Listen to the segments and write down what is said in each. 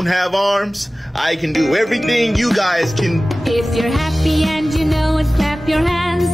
don't have arms. I can do everything you guys can. If you're happy and you know it, clap your hands.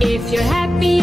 If you're happy